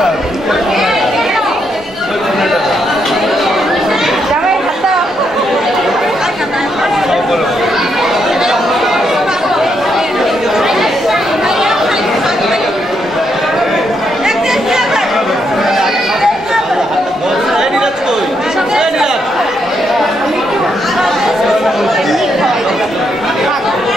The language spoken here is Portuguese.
अंडा